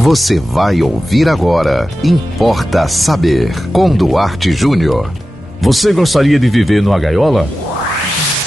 Você vai ouvir agora. Importa saber. Com Duarte Júnior. Você gostaria de viver numa gaiola?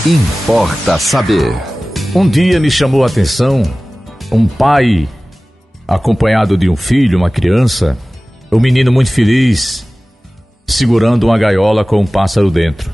Importa saber. Um dia me chamou a atenção um pai acompanhado de um filho, uma criança, um menino muito feliz, segurando uma gaiola com um pássaro dentro.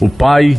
O pai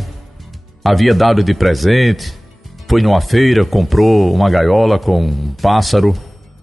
havia dado de presente, foi numa feira, comprou uma gaiola com um pássaro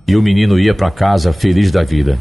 e o menino ia para casa feliz da vida.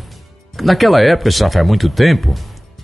Naquela época, já faz muito tempo,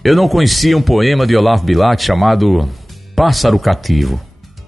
eu não conhecia um poema de Olavo Bilac chamado Pássaro Cativo.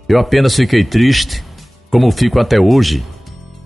Eu apenas fiquei triste, como fico até hoje,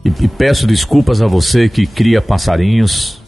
e, e peço desculpas a você que cria passarinhos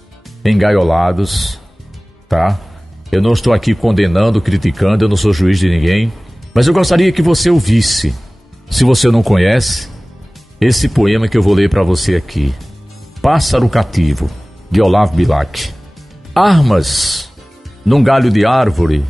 engaiolados, tá? Eu não estou aqui condenando, criticando, eu não sou juiz de ninguém, mas eu gostaria que você ouvisse, se você não conhece, esse poema que eu vou ler para você aqui. Pássaro Cativo, de Olavo Bilac. Armas num galho de árvore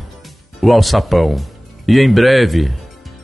o alçapão, e em breve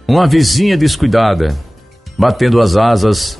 uma vizinha descuidada, batendo as asas,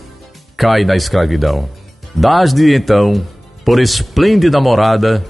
cai na escravidão. Dás-lhe então, por esplêndida morada,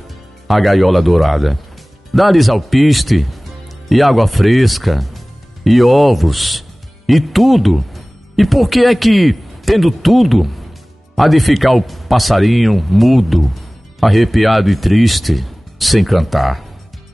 a gaiola dourada. Dá-lhes alpiste e água fresca e ovos e tudo. E por que é que, tendo tudo, há de ficar o passarinho mudo, arrepiado e triste, sem cantar?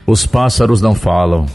Os pássaros não falam,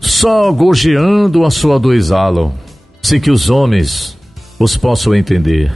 só gorjeando a sua dor exalam, sem que os homens os possam entender.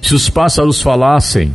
Se os pássaros falassem,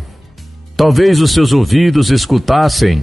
talvez os seus ouvidos escutassem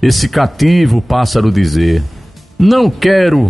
esse cativo pássaro dizer: Não quero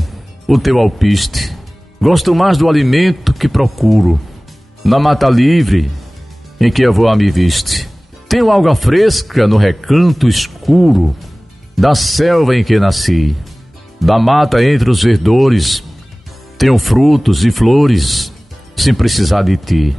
o teu alpiste, gosto mais do alimento que procuro, na mata livre em que a voar me viste. Tenho alga fresca no recanto escuro da selva em que nasci, da mata entre os verdores. Tenho frutos e flores sem precisar de ti.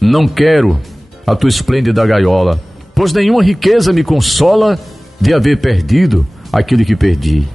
Não quero a tua esplêndida gaiola, pois nenhuma riqueza me consola de haver perdido aquilo que perdi.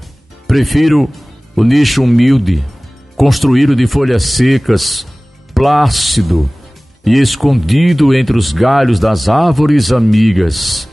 Prefiro o nicho humilde, construído de folhas secas, plácido e escondido entre os galhos das árvores amigas.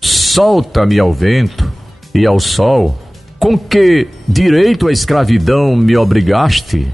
Solta-me ao vento e ao sol, com que direito à escravidão me obrigaste.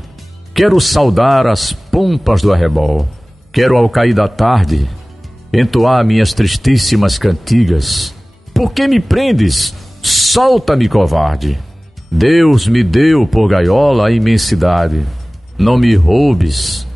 Quero saudar as pompas do arrebol. Quero ao cair da tarde entoar minhas tristíssimas cantigas. Por que me prendes? Solta-me, covarde. Deus me deu por gaiola a imensidade. Não me roubes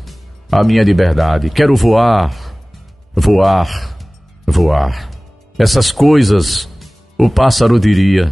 a minha liberdade. Quero voar, voar, voar. Essas coisas o pássaro diria,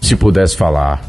se pudesse falar.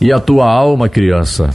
E a tua alma, criança,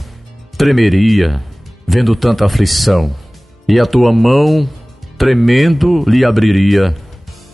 tremeria, vendo tanta aflição e a tua mão, tremendo, lhe abriria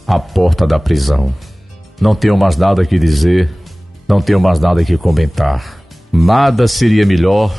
a porta da prisão. Não tenho mais nada que dizer, não tenho mais nada que comentar. Nada seria melhor,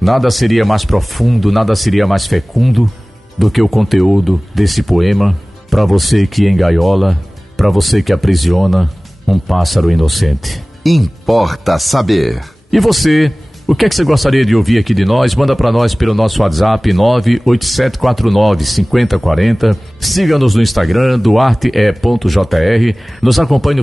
nada seria mais profundo, nada seria mais fecundo do que o conteúdo desse poema para você que engaiola, para você que aprisiona um pássaro inocente. Importa saber. E você o que é que você gostaria de ouvir aqui de nós? Manda para nós pelo nosso WhatsApp 98749 5040. Siga-nos no Instagram, duarte.jr. Nos acompanhe no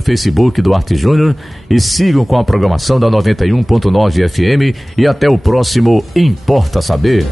Facebook Duarte Júnior e sigam com a programação da 91.9 FM. E até o próximo Importa Saber.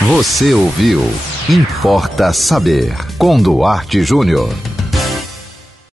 Você ouviu Importa Saber com Duarte Júnior.